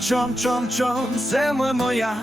Чом, чом, чом, земля моя,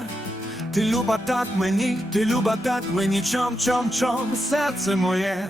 ти люба так мені, ти люба так мені, чом, чом, чом, серце моє.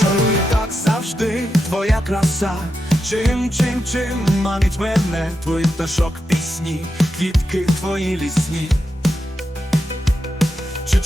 Чарує так завжди твоя краса. Чим, чим, чим манить мене твій пташок пісні, квітки твої лісні.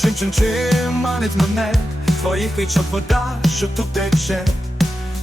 Чи чим, чим, чим манить мене твоїх пічок вода, що тут тече.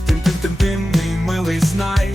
Тим, тим, тим, тим, мій милий знай,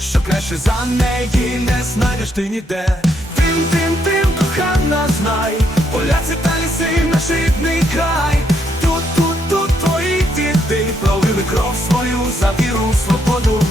що краще за неї не знайдеш ти ніде. Тим, тим, тим, кохана знай, поляці та ліси, наш рідний край. Тут, тут, тут твої діти пролили кров свою за віру, свободу.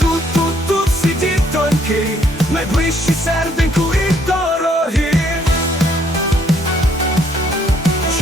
Тут, тут, тут всі дітоньки, найближчі серденьку і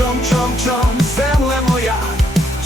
Чом, чом, чом, земле моя,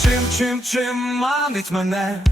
чим, чим, чим манить мене.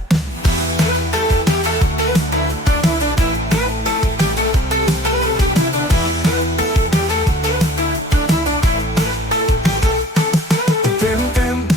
Тим, тим,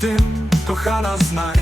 тим, кохана знай.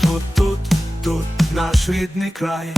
Тут, тут, тут наш рідний край.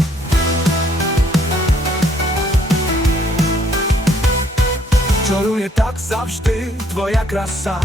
Чарує так завжди твоя краса.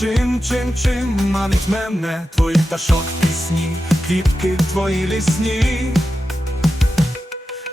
Чим, чим, чим манить мене твої пташок пісні, квітки твої лісні.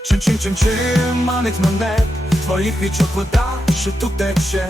Чим, чим, чим, чим манить мене твоїх вічок вода, що тут тече.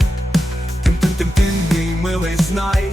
Тим, тим, тим, тим, мій милий знай,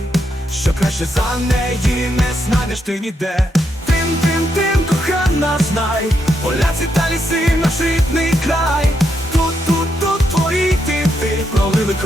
що краще за неї не знайдеш ти ніде. Тим, тим, тим, кохана знай, поляці та ліси,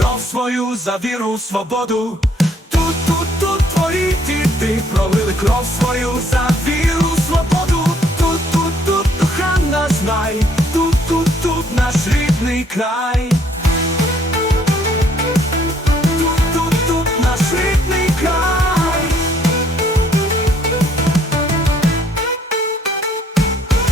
кров свою за віру, свободу. Тут, тут, тут твої діти пролили кров свою за віру, свободу. Тут, тут, тут, нас знай, тут, тут, тут наш рідний край.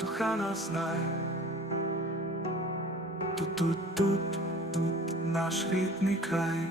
Кохана знай. Тут, тут, тут, тут наш рідний край.